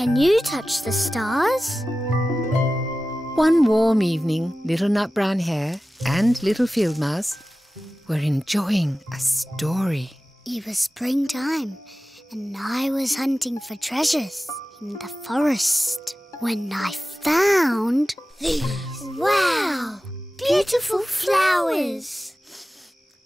Can you touch the stars? One warm evening, Little Nut Brown Hare and Little Field Mouse were enjoying a story. It was springtime, and I was hunting for treasures in the forest when I found these. Wow! Beautiful flowers.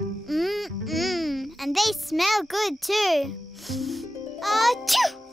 Mmm, and they smell good too. Ah, Achoo!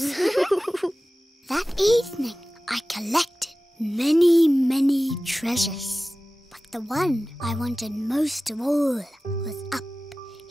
Oops. That evening, I collected many, many treasures. But the one I wanted most of all was up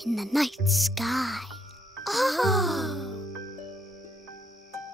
in the night sky. Oh!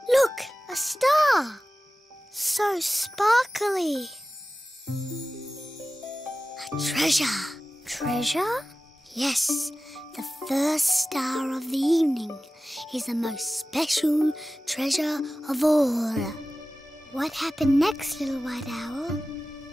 Look, a star! So sparkly. A treasure. Treasure? Yes, the first star of the evening is the most special treasure of all. What happened next, little white owl?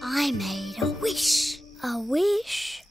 I made a wish. A wish?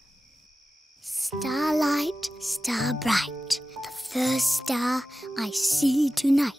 Starlight, star bright, the first star I see tonight.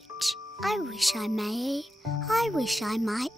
I wish I may, I wish I might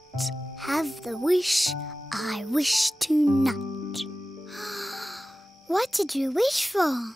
have the wish I wish tonight. What did you wish for?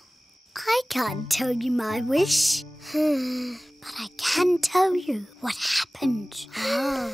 I can't tell you my wish. but I can tell you what happened. Ah.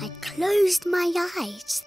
I closed my eyes,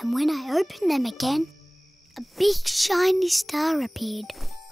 and when I opened them again, a big shiny star appeared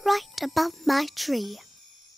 right above my tree.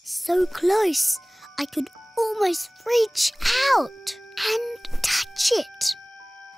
So close, I could almost reach out and touch it.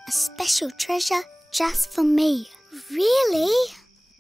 A special treasure just for me. Really?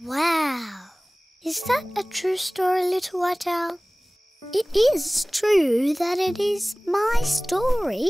Wow. Is that a true story, Little White Owl? It is true that it is my story.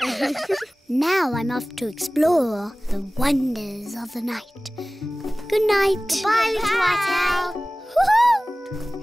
now I'm off to explore the wonders of the night. Good night. Bye, little white owl.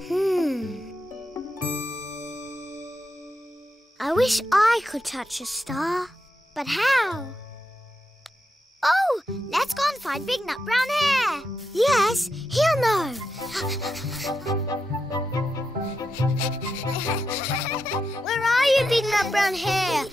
Hmm. I wish I could touch a star. But how? Oh, let's go and find Big Nut Brown Hare. Yes, he'll know. Where are you, Big Nut Brown Hare?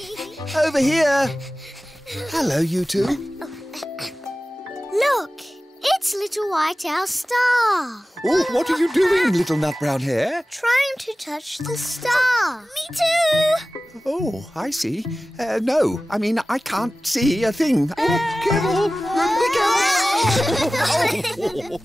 Over here. Hello, you two. White Owl Star. Oh, what are you doing, little nut brown hare? Trying to touch the star. Me too. Oh, I see. Uh, no, I mean, I can't see a thing. Oh, careful!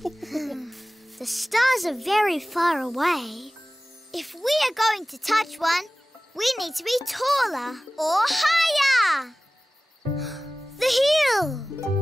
The stars are very far away. If we are going to touch one, we need to be taller or higher. The hill.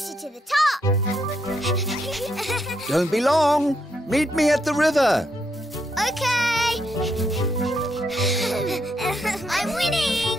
Race you to the top. Don't be long. Meet me at the river. okay. I'm winning.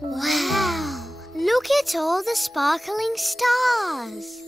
Wow. Look at all the sparkling stars.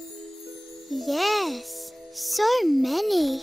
Yes, so many.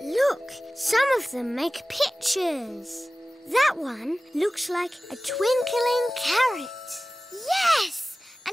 Look, some of them make pictures. That one looks like a twinkling carrot.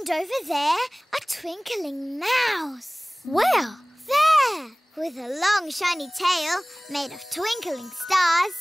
And over there, a twinkling mouse. Where? There, with a long shiny tail made of twinkling stars.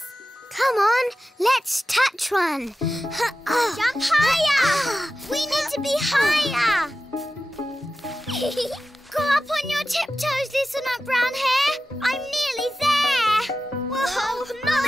Come on, let's touch one. Jump higher! we need to be higher. Go up on your tiptoes, little nut brown hare. I'm nearly there. Whoa, not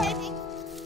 again.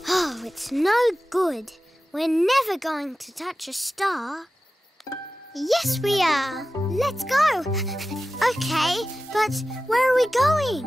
Oh, it's no good. We're never going to touch a star. yes, we are. Let's go. Okay, but where are we going?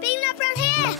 Big nut brown hare.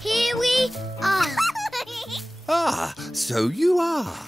Here we are. Ah, so you are.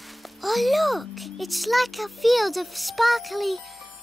Oh, look, it's like a field of sparkly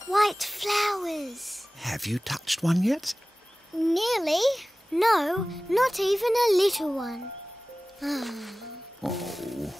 white flowers. Have you touched one yet? Nearly. No, not even a little one. Oh,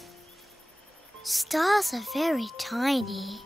Stars are very tiny.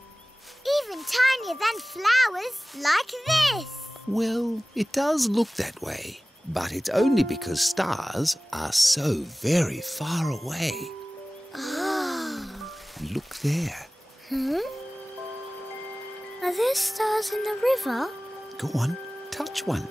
Even tinier than flowers like this. well, it does look that way. But it's only because stars are so very far away. Oh. Look there. Hmm? Are there stars in the river? Go on, touch one.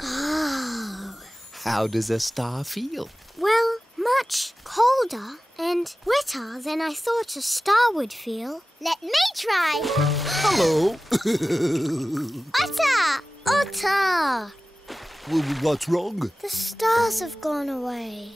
oh. How does a star feel? Well, much colder and wetter than I thought a star would feel. Let me try. Hello. Otter! Otter! Well, what's wrong? The stars have gone away.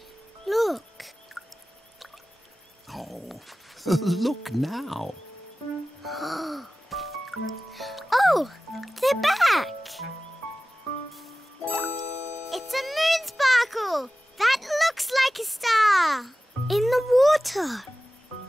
Look. Oh, look now. oh, they're back. It's a moon sparkle. That looks like a star. In the water.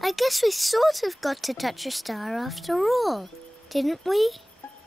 I guess we sort of got to touch a star after all, didn't we?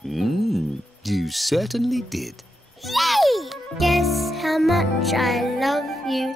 Mmm, you certainly did. Yay! Guess how much I love you.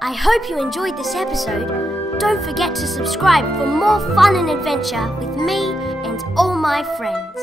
I hope you enjoyed this episode. Don't forget to subscribe for more fun and adventure with me and all my friends.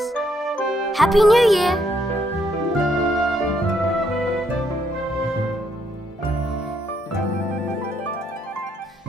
Happy New Year!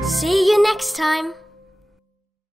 See you next time.